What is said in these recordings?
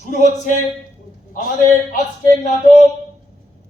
শুরু হচ্ছে আমাদের আজকের নাটক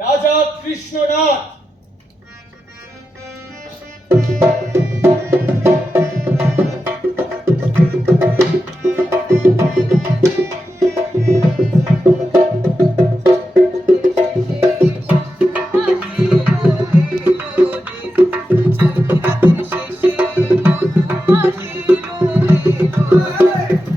রাজা কৃষ্ণনাথ।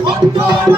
মজা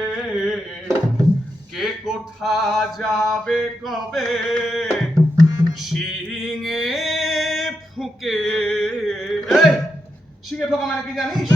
যাবে কবে? শিঙে ফুকে। শিঙে ফোকা মানে কি জানিস?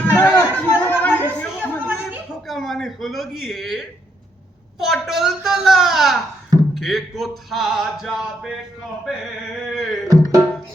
ফোকা মানে হলো গিয়ে পটল তোলা। কে কোথা যাবে কবে?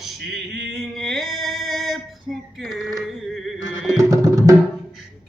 শিঙে ফুকে।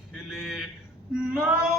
খেলে নাউরে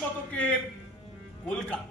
শতকের কলকাতা।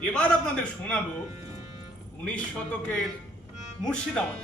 এবার আপনাদের শোনাবো উনিশ শতকের মুর্শিদাবাদ।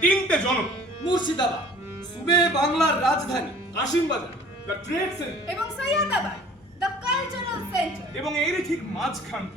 তিনটে জনপদ। মুর্শিদাবাদ। সুবে বাংলার রাজধানী কাশিমবাজার দ্য ট্রেড সেন্টার এবং সৈয়দাবাদ দ্য কালচারাল সেন্টার এবং এরই ঠিক মাঝখান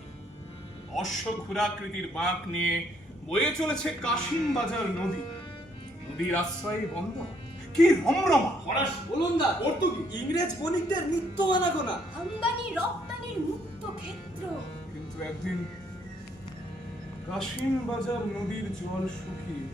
অশ্বক্ষুরাকৃতির বাঁক নিয়ে বয়ে চলেছে কাশিম বাজার নদী। নদীর আশ্রয়ে বন্ধ। কি রমরমা! ফরাস গোলন্দাজ পর্তুগি ইংরেজ বণিকদের নিত্য আনাগোনা। আমদানি রপ্তানির মুক্ত ক্ষেত্র। কিন্তু একদিন কাশিম বাজার নদীর জল শুকিয়ে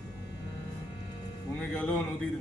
কমে গেল নদীর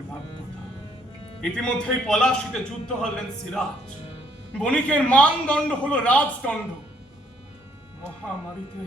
ইতিমধ্যেই পলাশিতে যুদ্ধ হলেন সিরাজ। বণিকের মানদণ্ড হলো রাজদণ্ড। মহামারীতে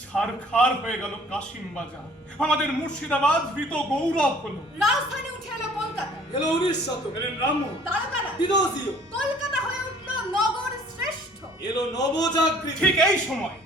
ছারখার হয়ে গেল কাশিম বাজার। আমাদের মুর্শিদাবাদ ভীত গৌরব হলো। রাজধানী উঠে এলো কলকাতা। এলো উনিশ শতক। এলেন রামু। তারকারা। দিনজিও। কলকাতা হয়ে উঠল নগর শ্রেষ্ঠ। এলো নবজাগৃতি। ঠিক এই সময়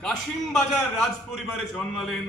কাশিম বাজার রাজ পরিবারে জন্মালেন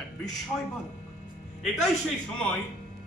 এক বিস্ময় বালক এটাই সেই সময়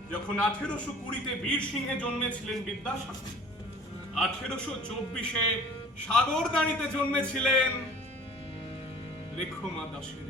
যখন আঠেরোশো কুড়িতে বীর সিংহে জন্মেছিলেন বিদ্যাসাগর। আঠেরোশো চব্বিশে সাগরদাঁড়িতে জন্মেছিলেন রেখমা দাসের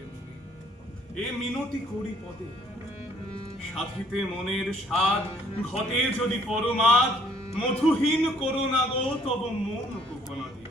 এ মিনতি করি পদে। সাধিতে মনের স্বাদ, ঘটে যদি পরমাদ, মধুহীন করুণা গো, তব মন কোকনাদে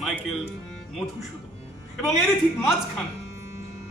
মাইকেল মধুসূদন। এবং এর ঠিক মাঝখানে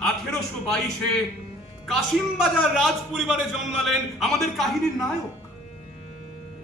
আঠেরোশো বাইশে কাশিমবাজার রাজ পরিবারে জন্মালেন আমাদের কাহিনীর নায়ক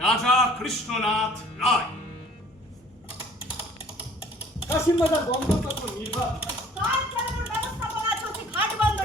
রাজা কৃষ্ণনাথ রায়। কাশিমবাজার বন্ধ নির্বাক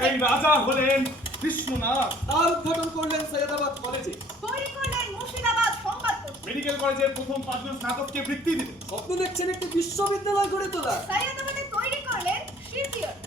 এই রাজা হলেন কৃষ্ণনাথ। তার উদ্ঘাটন করলেন সৈয়দাবাদ কলেজে? তৈরি করলেন মুর্শিদাবাদ মেডিকেল কলেজের প্রথম পাঁচজন স্নাতককে বৃত্তি দিলেন। স্বপ্ন দেখছেন একটি বিশ্ববিদ্যালয় গড়ে তোলা সৈয়দাবাদে তৈরি করলেন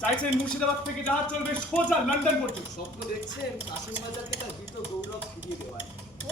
চাইছেন মুর্শিদাবাদ থেকে জাহাজ চলবে সোজা লন্ডন পর্যন্ত। স্বপ্ন দেখছেন কাশিম বাজারকে তার দ্বিত গৌরব ফিরিয়ে দেওয়ার।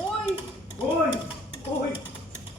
ওই। ওই ওই।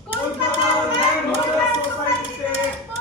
কলকাতার ল্যান্ড হোল্ডার সোসাইটিতে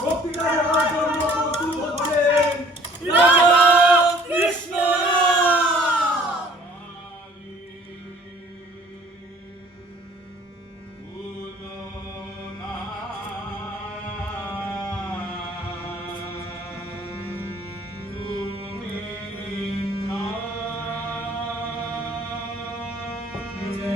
ভক্তিদার জন্য প্রস্তুত হলেন।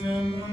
যেমন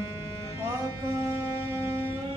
আকাশেতে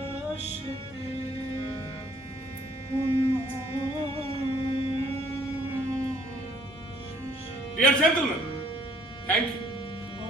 Dear gentlemen, thank you.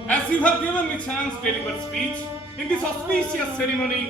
As you have given me chance to deliver speech in this auspicious ceremony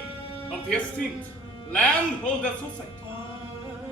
of the esteemed Landholder Society,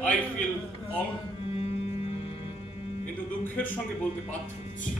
I feel honored. দুঃখের সঙ্গে বলতে বাধ্য হচ্ছি।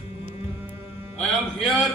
I am here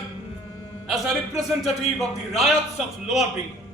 as a representative of the riots of Lower Bengal,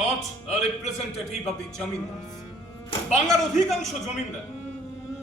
not a representative of the Jamindars. বাংলার অধিকাংশ জমিদার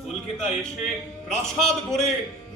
কলকাতা এসে প্রাসাদ গড়ে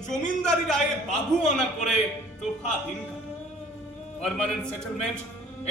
জমিনদারি রায়ে বাবু আনা করে তোফা দিন পার্মানেন্ট সেটেলমেন্ট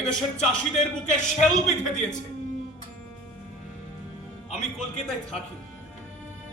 এদেশের চাষিদের বুকে শেল বিধে দিয়েছে। আমি কলকাতায় থাকি।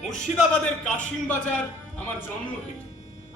মুর্শিদাবাদের কাশিম বাজার আমার জন্মভিট।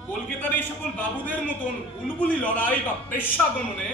কলকাতার এই সকল বাবুদের মতন বুলবুলি লড়াই বা পেশাগমনে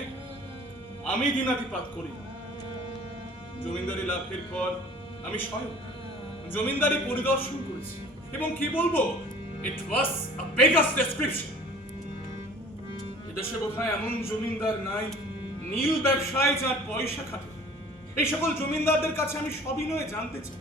আমি দিনাতিপাত করি। জমিদারি লাভের পর আমি স্বয়ং জমিনদারি পরিদর্শন করেছি এবং কি বলব ইট ওয়াজ আ বেগাস ডেসক্রিপশন এদেশে বোধহয় এমন জমিনদার নাই, নীল ব্যবসায় যার পয়সা খাটে। এই সকল জমিনদারদের কাছে আমি সবিনয়ে জানতে চাই।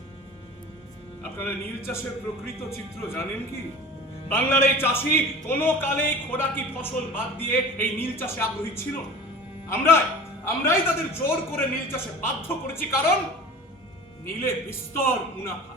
আপনারা নীল চাষের প্রকৃত চিত্র জানেন কি? বাংলার এই চাষি কোনো কালেই খোরাকি ফসল বাদ দিয়ে এই নীল চাষে আগ্রহী ছিল না। আমরাই আমরাই তাদের জোর করে নীল চাষে বাধ্য করেছি কারণ নীলে বিস্তর মুনাফা।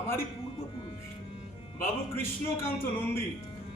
আমারই পূর্বপুরুষ বাবু কৃষ্ণকান্ত নন্দী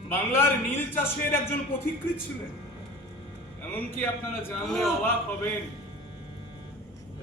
বাংলার নীল চাষের একজন পথিকৃৎ ছিলেন। এমনকি আপনারা জানলে অবাক হবেন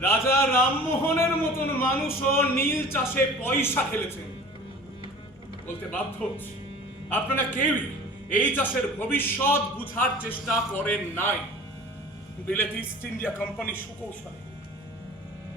রাজা রামমোহনের মতন মানুষও নীল চাষে পয়সা ফেলেছেন বলতে বাধ্য হচ্ছি, আপনারা কেউই এই চাষের ভবিষ্যৎ বুঝার চেষ্টা করেন নাই। বিলেত ইস্ট ইন্ডিয়া কোম্পানি সুকৌশলে।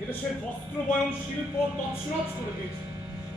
এদেশের বস্ত্র, বয়ন, শিল্প তছনছ করে দিয়েছে।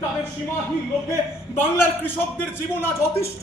তাদের সীমাহীন লোভে বাংলার কৃষকদের জীবন আজ অতিষ্ঠ।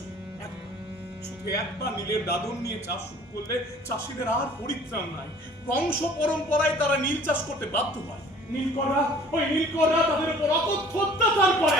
নীলের দাদন নিয়ে চাষ শুরু করলে চাষিদের আর পরিত্রাণ নাই। বংশ পরম্পরায় তারা নীল চাষ করতে বাধ্য হয়। নীলকররা ওই নীলকররা তাদের উপর অকথ্য অত্যাচার করে।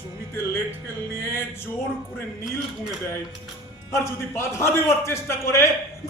জমিতে লেঠেল নিয়ে জোর করে নীল বুনে দেয়। আর যদি বাধা দেওয়ার চেষ্টা করে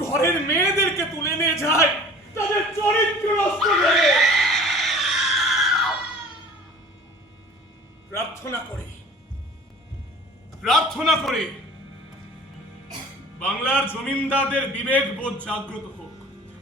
ঘরের মেয়েদেরকে তুলে নিয়ে যায়। তাদের চরিত্র নষ্ট করে প্রার্থনা করি প্রার্থনা করি বাংলার জমিনদারদের বিবেক বোধ জাগ্রত হোক।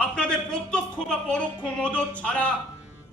আপনাদের প্রত্যক্ষ বা পরোক্ষ মদত ছাড়া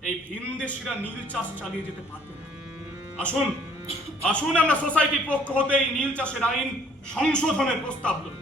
এই ভিনদেশিরা নীল চাষ চালিয়ে যেতে পারবে না। আসুন আসুন আমরা সোসাইটির পক্ষ হতে এই নীল চাষের আইন সংশোধনের প্রস্তাব লই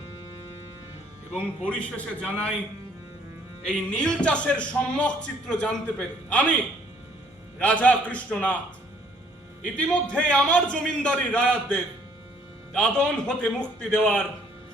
এবং পরিশেষে জানাই, এই নীল চাষের সম্যক চিত্র জানতে পেরে আমি রাজা কৃষ্ণনাথ, ইতিমধ্যেই আমার জমিনদারি রায়াতদের দাদন হতে মুক্তি দেওয়ার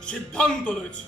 সিদ্ধান্ত রয়েছে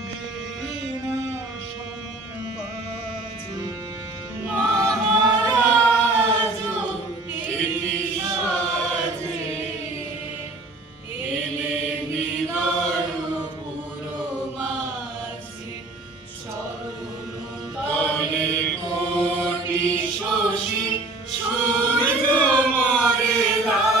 শশী সূর্য মরে লা